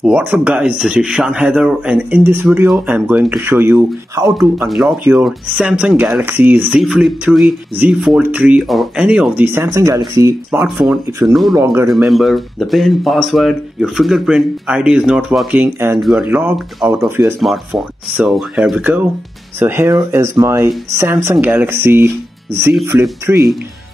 What's up guys, this is Shaan Haider and in this video I'm going to show you how to unlock your Samsung Galaxy Z Flip 3, Z Fold 3 or any of the Samsung Galaxy smartphone if you no longer remember the PIN, password, your fingerprint ID is not working and you are logged out of your smartphone. So here we go. So here is my Samsung Galaxy Z Flip 3.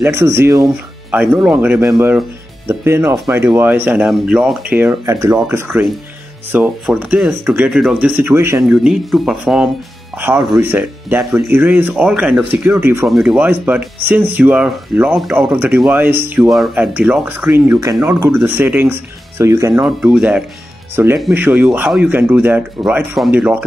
Let's assume I no longer remember the pin of my device and I'm logged here at the lock screen. So for this, to get rid of this situation, you need to perform a hard reset that will erase all kind of security from your device. But since you are logged out of the device, you are at the lock screen, you cannot go to the settings, so you cannot do that. So let me show you how you can do that right from the lock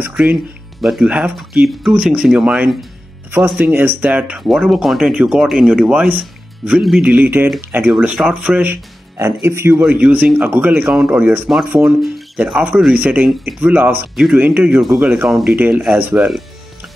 screen. But you have to keep two things in your mind. The first thing is that whatever content you got in your device will be deleted and you will start fresh and if you were using a Google account on your smartphone then after resetting it will ask you to enter your Google account detail as well.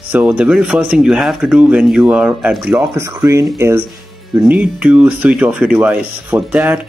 So the very first thing you have to do when you are at the lock screen is you need to switch off your device. For that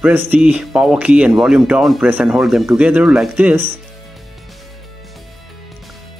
press the power key and volume down press and hold them together like this.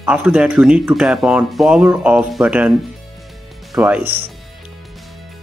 After that you need to tap on power off button twice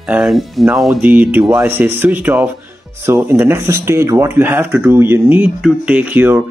and now the device is switched off so in the next stage what you have to do you need to take your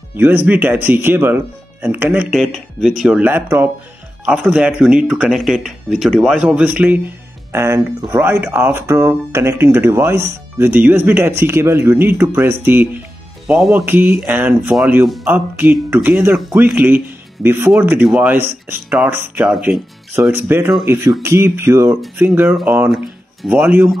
USB type C cable and connect it with your laptop. After that you need to connect it with your device obviously. And right after connecting the device with the USB type C cable you need to press the power key and volume up key together quickly before the device starts charging. So it's better if you keep your finger on volume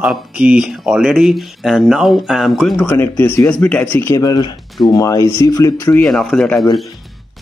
up key already and now I am going to connect this USB Type-C cable to my Z Flip 3 and after that I will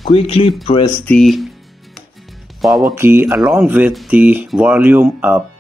quickly press the power key along with the volume up.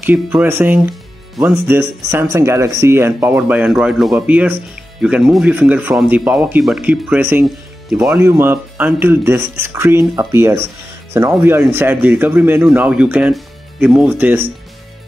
Keep pressing. Once this Samsung Galaxy and powered by Android logo appears, you can move your finger from the power key but keep pressing the volume up until this screen appears. So now we are inside the recovery menu. Now you can remove this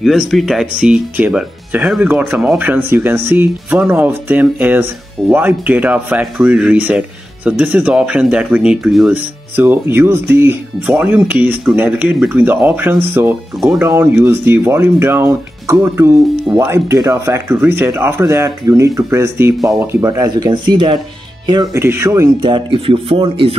USB type C cable. So here we got some options. You can see one of them is wipe data factory reset. So this is the option that we need to use. So use the volume keys to navigate between the options. So to go down, use the volume down, go to wipe data factory reset. After that, you need to press the power key. But as you can see that here it is showing that if your phone is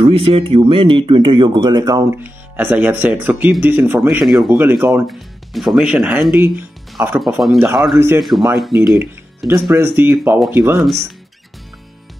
reset, you may need to enter your Google account as I have said. So keep this information, your Google account information handy. After performing the hard reset, you might need it. So just press the power key once.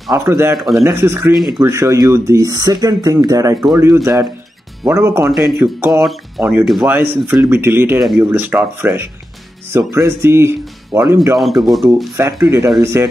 After that, on the next screen, it will show you the second thing that I told you that whatever content you caught on your device will be deleted and you will start fresh. So press the volume down to go to factory data reset.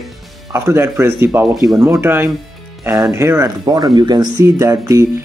After that, press the power key one more time. And here at the bottom, you can see that the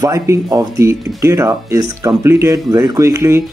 wiping of the data is completed very quickly.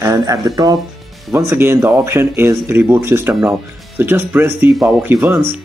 And at the top once again the option is reboot system now. So just press the power key once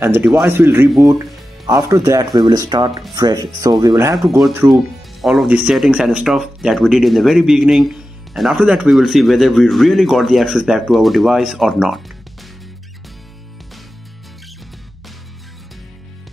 and the device will reboot. After that we will start fresh. So we will have to go through all of the settings and stuff that we did in the very beginning. And after that we will see whether we really got the access back to our device or not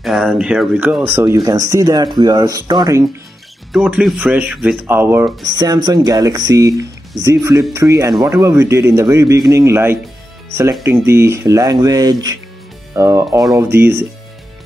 and here we go so you can see that we are starting totally fresh with our Samsung Galaxy Z Flip 3 and whatever we did in the very beginning like selecting the language, uh, all of these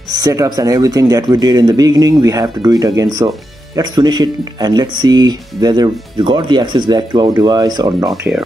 setups and everything that we did in the beginning, we have to do it again. So let's finish it and let's see whether we got the access back to our device or not here.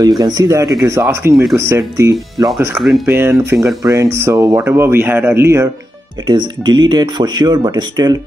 So you can see that it is asking me to set the lock screen pin, fingerprint. So whatever we had earlier, it is deleted for sure but still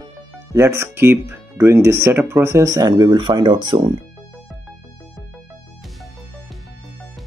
let's keep doing this setup process and we will find out soon.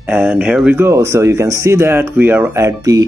And here we go. So you can see that we are at the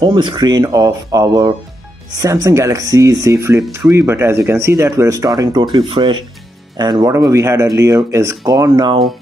home screen of our Samsung Galaxy Z Flip 3 but as you can see that we're starting totally fresh and whatever we had earlier is gone now.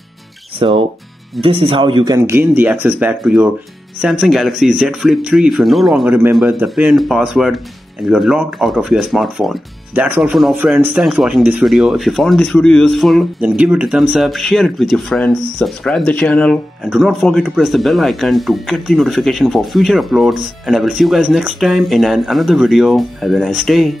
So this is how you can gain the access back to your Samsung Galaxy Z Flip 3 if you no longer remember the PIN, password and you are logged out of your smartphone. That's all for now friends. Thanks for watching this video. If you found this video useful, then give it a thumbs up, share it with your friends, subscribe the channel and do not forget to press the bell icon to get the notification for future uploads and I will see you guys next time in an another video. Have a nice day.